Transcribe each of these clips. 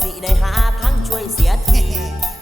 สิได้หาทางช่วยเสียที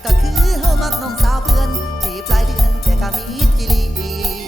ก็คือเฮามักน้องสาวเพื่อนจีบหลายเดือนแต่ก็มีจิลี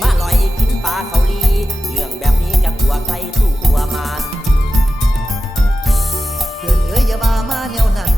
มาลอยกินปลาเขาลี เรื่องแบบนี้กะบหัวใครตู้หัวมันเพื่อนเอ๋ยอย่าว่ามาแนวนั้น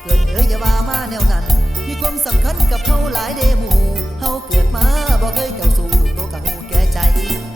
เพื่อนเอ๋ยอย่าว่ามาแนวนั้น มีความสำคัญกับเฮาหลายเดหมูเฮาเกิดมาบ่เคยเจ้าสู่โตกับหูแก่ใจ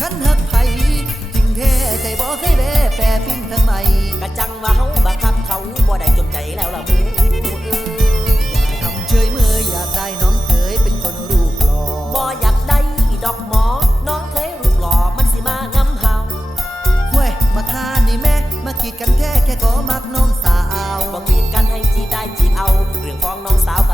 คันหักไผจริงแท้ใจบ่เคยแลแฟรปิ้งทั้งใหม่กะจังว่าเฮาบังคับเขาบ่ได้จน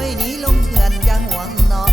วยหนีลงเถื่อนอย่าห่วงนอ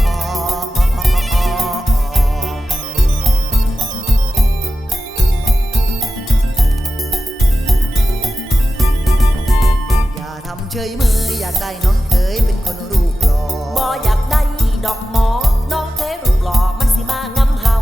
อย่าทำเฉยมืออยากได้น้องเคยเป็นคนรูปหล่อบ่อยากได้ดอกหมอ น้องเคยรูปหล่อมันสิมางำเฮา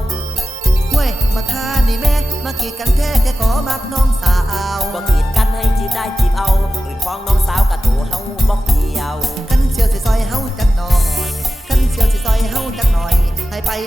ห้วยมาทานนี่แม่ มากีดกันแท้แค่ขอมักน้องสาวบ่กีดกันให้จีบได้จีบเอาเรื่องฟ้องน้องสาว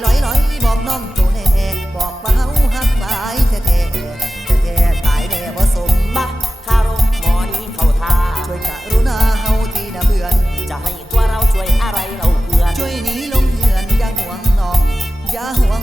ลอยลอยบอกน้องตัวแน่บอกว่าเฮาหักหลายแท้แท้แท้แท้ตายแน่บ่สมบะคารมหมอนี้เข้าท่าช่วยกะรุณาเฮาที่น่ะเบื่อนจะให้ตัวเราช่วยอะไรเราเพื่อนช่วยหนีลงเหือนอย่าห่วงน้องอย่าห่วง